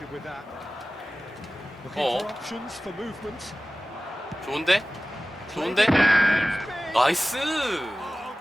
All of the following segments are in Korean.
disappointed with that. Looking Oh. for options for movement. 좋은데? 좋은데? 나이스! Oh,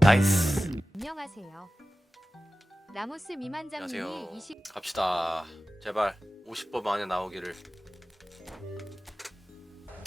나이스. 안녕하세요. 라모스 미만장님이 안녕하세요. 20 갑시다. 제발 50법 안에 나오기를.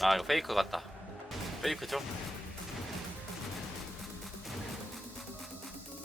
아 이거 페이크 같다. 페이크죠?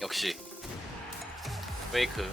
역시 페이크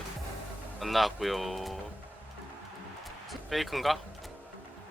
안 나왔고요. 페이크인가?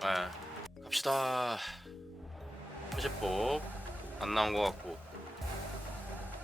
네. 갑시다. 50법 안 나온 것 같고.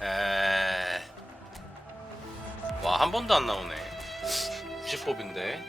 에. 와한 번도 안 나오네. 90법인데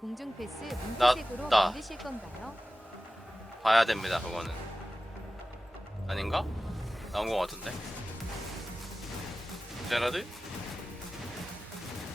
공중 패스 나. 만드실 건가요? 봐야 됩니다 그거는 아닌가? 나온 것 같은데 제라드?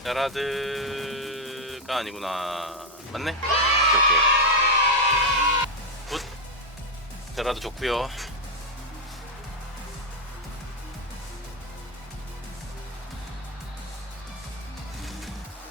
제라드가 아니구나 맞네? 오케이 오케이 굿 제라드 좋구요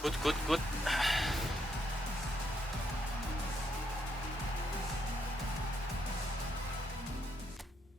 굿굿굿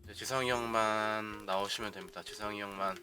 네, 지성이 형만 나오시면 됩니다. 지성이 형만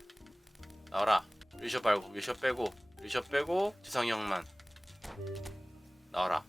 나와라. 리셔 말고 리셔 빼고 리셔 빼고 지성이 형만 나와라.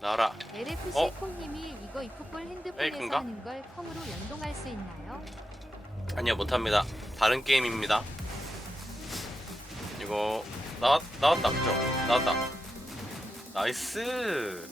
나와라. LFC 어? 콩님이 이거 이풋볼 핸드폰에서 페이크인가? 하는 걸 컴으로 연동할 수 있나요? 아니요 못합니다. 다른 게임입니다. 이거 나왔 나왔다 그죠? 나왔다. 나이스.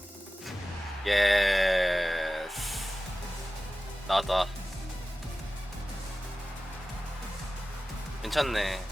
예스. 나왔다. 괜찮네.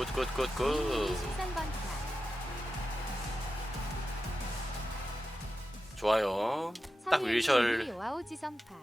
굿굿굿굿. 13번 타. 좋아요. 딱 윌셜 님이 와우 지선파.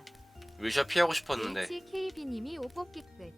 윌셜 피하고 싶었는데 HKB님이 오뽑기 끝.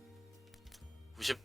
90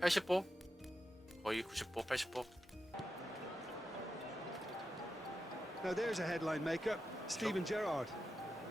80보 거의 90보 80보 Now there's a headline maker, Stephen Gerrard.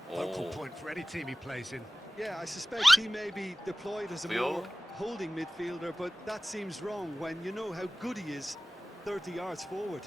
Focal 오 point for any team he plays in. Yeah, I suspect he may be deployed as a 왜요? more holding midfielder, but that seems wrong when you know how good he is 30 yards forward.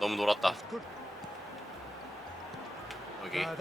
너무 놀았다. 여기 Uh.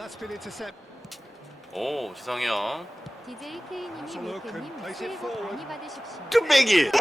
오 지성이 형 DJ K님이 밀크님 forward. 많이 받으십시오. 뚝배기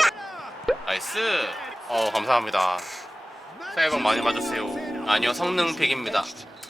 나이스 어 감사합니다 새해 복 많이 받으세요 아니요 성능 픽입니다.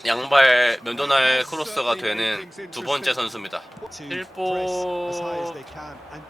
양발 면도날 크로스가 되는 두 번째 선수입니다. into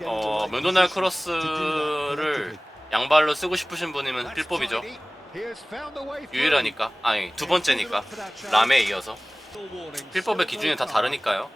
어 면도날 크로스를. 양발로 쓰고 싶으신 분이면 필법이죠. 유일하니까. 아니 두 번째니까. 람에 이어서. 필법의 기준이 다 다르니까요.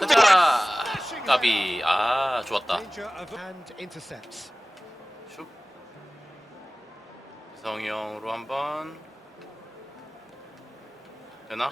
가자 까비. 아 좋았다 Danger of and intercepts. 슉 이성이 형으로 한번 되나?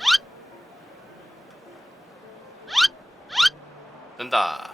된다.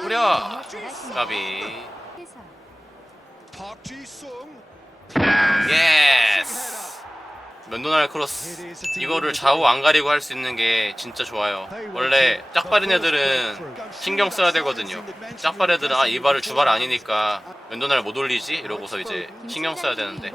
뿌려. 까비 Ji-sung. 예스 면도날 크로스. 이거를 좌우 안 가리고 할 수 있는 게 진짜 좋아요. 원래 짝바른 애들은 신경 써야 되거든요. 짝발 애들은 아 이 발을 주발 아니니까 면도날 못 올리지? 이러고서 이제 신경 써야 되는데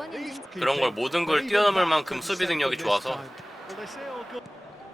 그런 걸 모든 걸 뛰어넘을 만큼 수비 능력이 좋아서.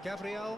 Gabriel.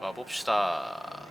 가봅시다.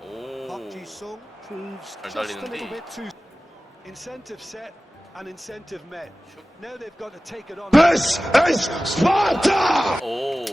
Park 오 Ji-sung proves 잘 just a 달리는데. Too. Incentive. 슉. Now they've got to take it on. This is Sparta! 오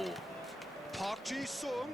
Park Ji-sung.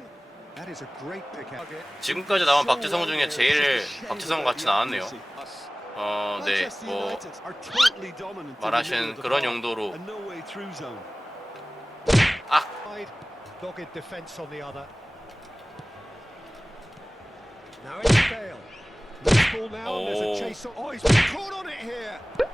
That is a great pick out. 지금까지 나온 박지성 중에 제일 박지성 같이 나왔네요 어, 네, 뭐 말하신 그런 용도로 아. Dogged defense on the other. Now it's Bale.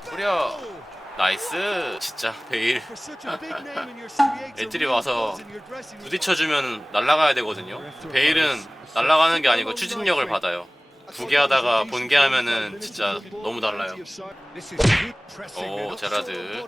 뿌려 Oh, 나이스 진짜 베일 애들이 와서. 부딪혀주면 날아가야 되거든요 베일은 날아가는 게 아니고 추진력을 받아요 두 개 하다가 본개 하면은 진짜 너무 달라요. 오, 제라드.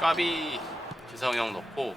까비 지성형 넣고 Oh,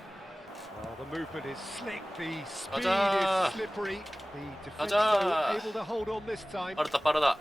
the movement is slick. The speed 가자. is slippery. The defense able to hold on this time. 빠르다 빠르다.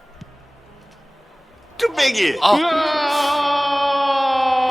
뚝배기. 아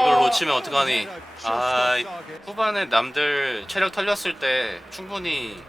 이걸 놓치면 어떡하니? 아 후반에 남들 체력 털렸을 때 충분히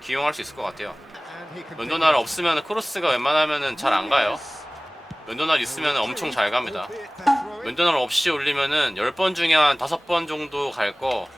기용할 수 있을 것 같아요. 면도날 없으면 크로스가 웬만하면은 잘안 가요. 면도날 있으면 엄청 잘 갑니다. 면도날 없이 올리면은 10번 중에 한 5번 정도 갈 거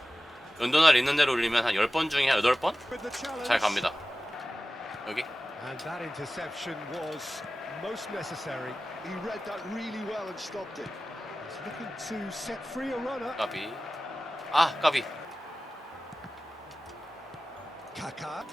면도날 있는 대로 올리면 한 10번 중에 한 8번? 잘 갑니다. 여기 And that interception was most necessary. He read that really well and stopped it. He's looking to set free a runner. 까비. 아 까비. Kaká.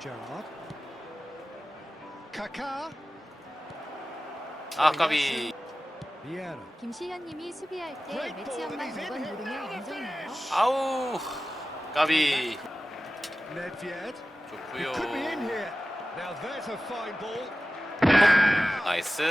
Gerrard. Kaká. 아 까비. 김시현님이 수비할 때 매치업만 2번 누르면 안 좋나요? 아우 까비. 좋고요. 나이스.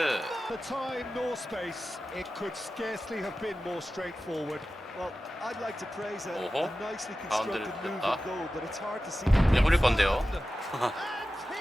The time nor space. It could scarcely have been more straightforward. Well, I'd like to praise a, 오호. a nicely 가운데를 constructed move 뺐다. and goal, but it's hard to see. 그냥 뿌릴 건데요.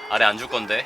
아래 안 줄 건데.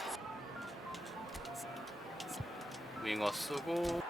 윙어 쓰고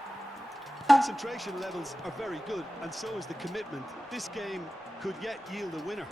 Concentration levels are very good, and so is the commitment. This game could yet yield a winner.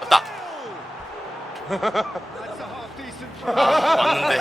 왔다. That's a half decent 아 왔는데.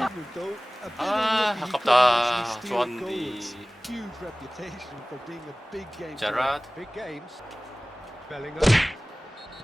movement, though. A bit 아 unlucky he 아깝다. couldn't actually steal 좋았는데. goals. Huge reputation for being a big game. player. 제라드.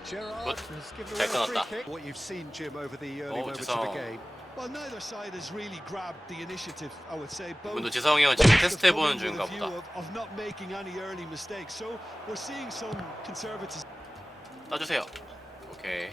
Good. has given 잘 away a free 끊었다. kick. What you've seen, Jim, over the early 오, moments of the 지성. game. Well, neither side has really grabbed the initiative. I would say both. 이분도 지성이 형은 지금 테스트 have come 해보는 in with 중인가 a view 보다. Of, of not making any early mistakes. So we're seeing some conservatism. 따주세요. 오케이.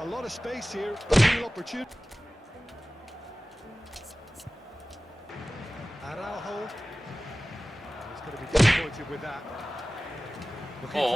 A lot of space here. A real opportunity. Araujo. He's going to be disappointed with that. 어.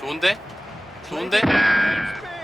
좋은데? 좋은데?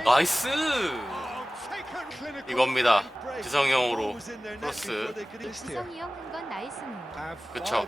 나이스. 이겁니다. 지성형으로 크로스. 지성이 형 한 건 나이스네요. 그쵸.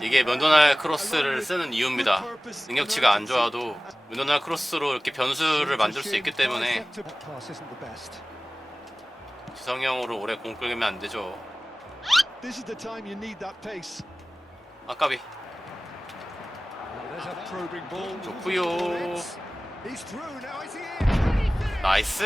이게 면도날 크로스를 쓰는 이유입니다. 능력치가 안 좋아도 면도날 크로스로 이렇게 변수를 만들 수 있기 때문에 지성형으로 오래 공 끌면 안 되죠. 아까비. There's a probing ball. 좋고요. In? 나이스.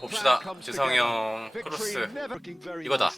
봅시다. 지성형. 크로스 이거다.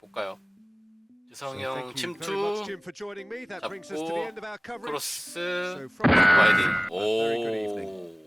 볼까요? 지성형 침투 잡고. 크로스 evening. 오.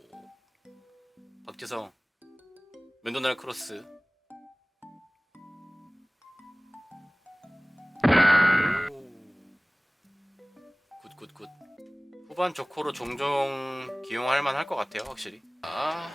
박지성. 면도날 크로스. 후반 조코로 종종 기용할 만할 것 같아요, 확실히. 아,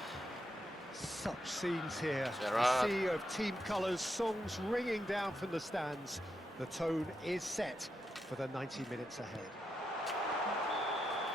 Such scenes here. A Gerrard. sea of team colours, songs ringing down from the stands. The tone is set for the 90 minutes ahead.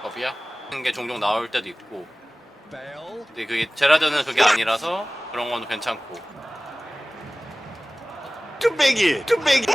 법이야? 게 종종 나올 때도 있고. 근데 그게 제라드는 그게 아니라서 그런 건 괜찮고. 뚝배기. 뚝배기.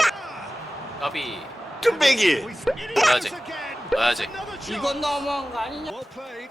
까비. 뚝배기. 넣어야지. again. 넣어야지. Another shot. 이건 너무한 거 아니냐? Well played.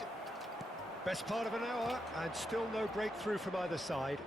Best part of an hour and still no breakthrough from either side.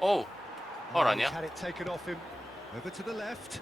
어우, 파울 He's 아니야? had it taken off him. Over to the left.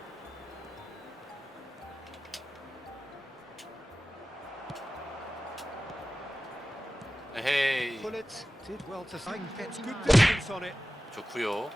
에헤이. Pullet did well to say. Gets good distance on it. 좋구요.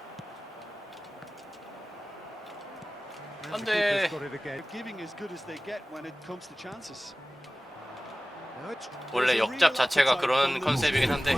Now it's- 원래 역잡 자체가 그런 컨셉이긴 한데.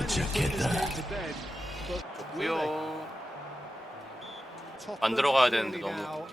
안 들어가야 clearly 되는데 너무.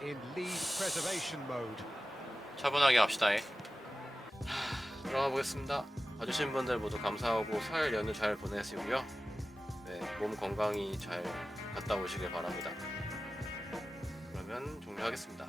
차분하게 합시다. 예. 하, 들어가 보겠습니다. 봐주신 분들 모두 감사하고 설 연휴 잘 보내시고요. 네, 몸 건강히 잘 갔다 오시길 바랍니다. 그러면 종료하겠습니다